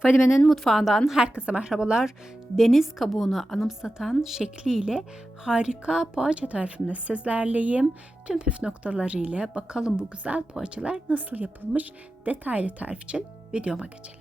Fadime'nin mutfağından herkese merhabalar. Deniz kabuğunu anımsatan şekliyle harika poğaça tarifimle sizlerleyim. Tüm püf noktalarıyla bakalım bu güzel poğaçalar nasıl yapılmış detaylı tarif için videoma geçelim.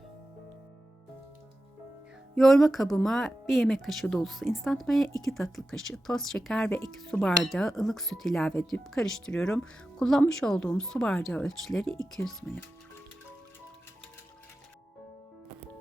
Yoğurma kabıma bir yemek kaşığı dolusu instant maya, 2 tatlı kaşığı toz şeker ve 2 su bardağı ılık süt ilave edip karıştırıyorum. Kullanmış olduğum su bardağı ölçüleri 200 ml.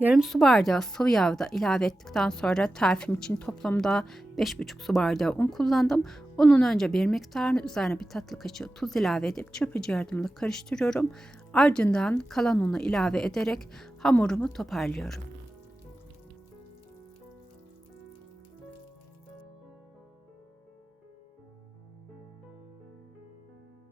Yarım su bardağı sıvı yağ da ilave ettikten sonra tarifim için toplamda 5,5 su bardağı un kullandım. Unun önce bir miktarını üzerine bir tatlı kaşığı tuz ilave edip çırpıcı yardımıyla karıştırıyorum. Ardından kalan unu ilave ederek hamurumu toparlıyorum.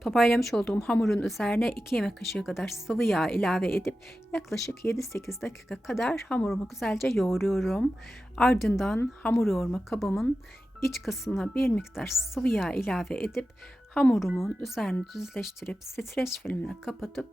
Toparlamış olduğum hamurun üzerine 2 yemek kaşığı kadar sıvı yağ ilave edip yaklaşık 7-8 dakika kadar hamurumu güzelce yoğuruyorum. Ardından hamur yoğurma kabımın iç kısmına bir miktar sıvı yağ ilave edip hamurumun üzerini düzleştirip streç filmle kapatıp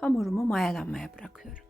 hamurumu mayalanmaya bırakıyorum.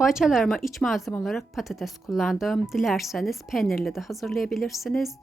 Poğaçalarıma iç malzeme olarak patates kullandım. Dilerseniz peynirli de hazırlayabilirsiniz.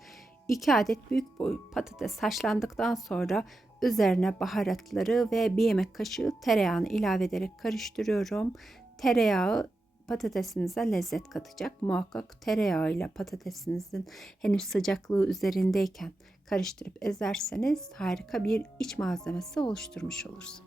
2 adet büyük boy patates haşlandıktan sonra üzerine baharatları ve bir yemek kaşığı tereyağını ilave ederek karıştırıyorum. Tereyağı patatesinize lezzet katacak. Muhakkak tereyağı ile patatesinizin henüz sıcaklığı üzerindeyken karıştırıp ezerseniz harika bir iç malzemesi oluşturmuş olursunuz.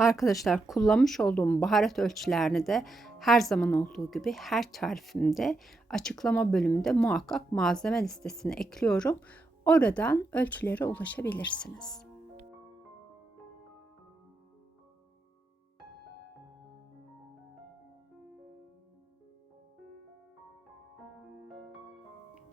Arkadaşlar kullanmış olduğum baharat ölçülerini de her zaman olduğu gibi her tarifimde açıklama bölümünde muhakkak malzeme listesine ekliyorum. Oradan ölçülere ulaşabilirsiniz.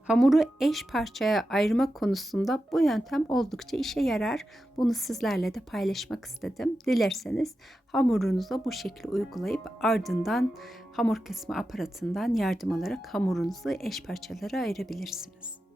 Hamuru eş parçaya ayırma konusunda bu yöntem oldukça işe yarar. Bunu sizlerle de paylaşmak istedim. Dilerseniz hamurunuza bu şekli uygulayıp ardından hamur kesme aparatından yardım alarak hamurunuzu eş parçalara ayırabilirsiniz.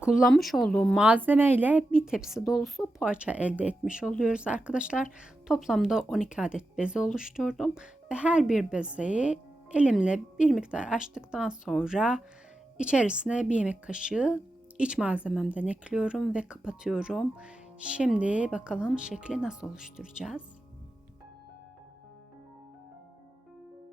Kullanmış olduğum malzeme ile bir tepsi dolusu poğaça elde etmiş oluyoruz arkadaşlar. Toplamda 12 adet beze oluşturdum ve her bir bezeyi elimle bir miktar açtıktan sonra içerisine bir yemek kaşığı iç malzememden ekliyorum ve kapatıyorum. Şimdi bakalım şekli nasıl oluşturacağız.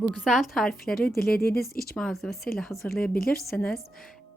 Bu güzel tarifleri dilediğiniz iç malzemesiyle hazırlayabilirsiniz.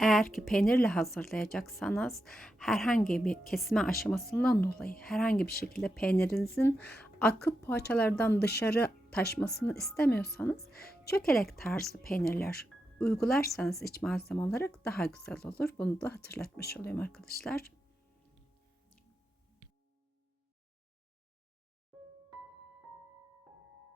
Eğer ki peynirle hazırlayacaksanız herhangi bir kesme aşamasından dolayı herhangi bir şekilde peynirinizin akıp poğaçalardan dışarı taşmasını istemiyorsanız çökelek tarzı peynirler uygularsanız iç malzeme olarak daha güzel olur. Bunu da hatırlatmış olayım arkadaşlar.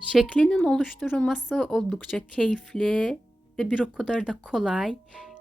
Şeklinin oluşturulması oldukça keyifli ve bir o kadar da kolay.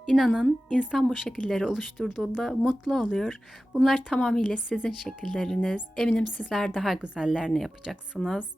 İnanın insan bu şekilleri oluşturduğunda mutlu oluyor. Bunlar tamamıyla sizin şekilleriniz. Eminim sizler daha güzellerini yapacaksınız.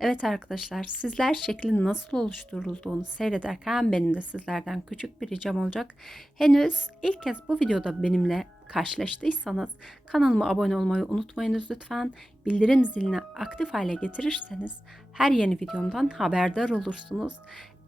Evet arkadaşlar sizler şeklin nasıl oluşturulduğunu seyrederken benim de sizlerden küçük bir ricam olacak. Henüz ilk kez bu videoda benimle karşılaştıysanız kanalıma abone olmayı unutmayınız lütfen. Bildirim zilini aktif hale getirirseniz her yeni videomdan haberdar olursunuz.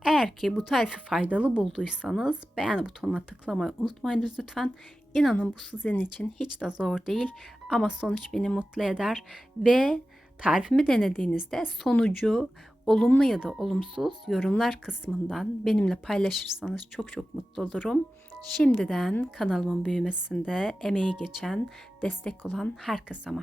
Eğer ki bu tarifi faydalı bulduysanız beğen butonuna tıklamayı unutmayınız lütfen. İnanın bu sizin için hiç de zor değil ama sonuç beni mutlu eder ve tarifimi denediğinizde sonucu olumlu ya da olumsuz yorumlar kısmından benimle paylaşırsanız çok çok mutlu olurum. Şimdiden kanalımın büyümesinde emeği geçen, destek olan herkese ama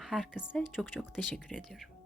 herkese çok çok teşekkür ediyorum.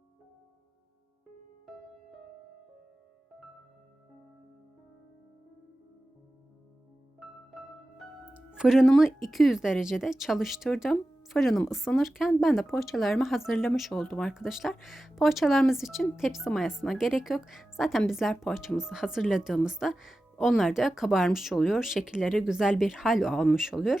Fırınımı 200 derecede çalıştırdım. Fırınım ısınırken ben de poğaçalarımı hazırlamış oldum arkadaşlar. Poğaçalarımız için tepsi mayasına gerek yok. Zaten bizler poğaçamızı hazırladığımızda onlar da kabarmış oluyor. Şekilleri güzel bir hal almış oluyor.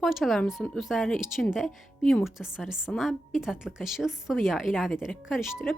Poğaçalarımızın üzeri için de bir yumurta sarısına bir tatlı kaşığı sıvı yağ ilave ederek karıştırıp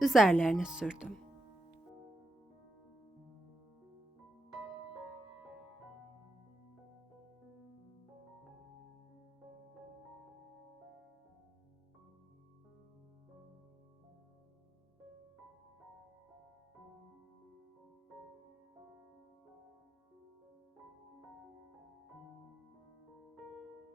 üzerlerine sürdüm.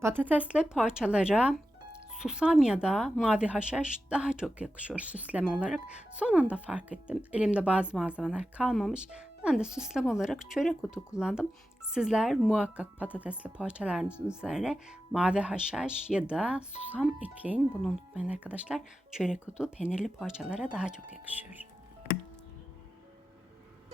Patatesli poğaçalara susam ya da mavi haşhaş daha çok yakışıyor süsleme olarak. Son anda fark ettim. Elimde bazı malzemeler kalmamış. Ben de süsleme olarak çörek otu kullandım. Sizler muhakkak patatesli poğaçalarınızın üzerine mavi haşhaş ya da susam ekleyin. Bunu unutmayın arkadaşlar. Çörek otu peynirli poğaçalara daha çok yakışıyor.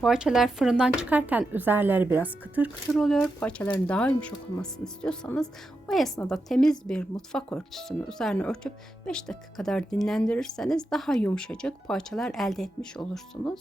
Poğaçalar fırından çıkarken üzerleri biraz kıtır kıtır oluyor. Poğaçaların daha yumuşak olmasını istiyorsanız o esnada temiz bir mutfak örtüsünü üzerine örtüp 5 dakika kadar dinlendirirseniz daha yumuşacık poğaçalar elde etmiş olursunuz.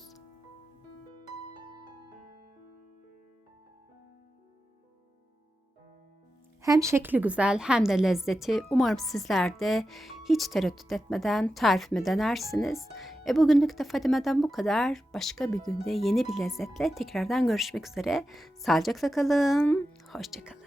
Hem şekli güzel hem de lezzeti. Umarım sizler de hiç tereddüt etmeden tarifimi denersiniz. E bugünlük de Fadime'den bu kadar. Başka bir günde yeni bir lezzetle tekrardan görüşmek üzere. Sağlıcakla kalın. Hoşçakalın.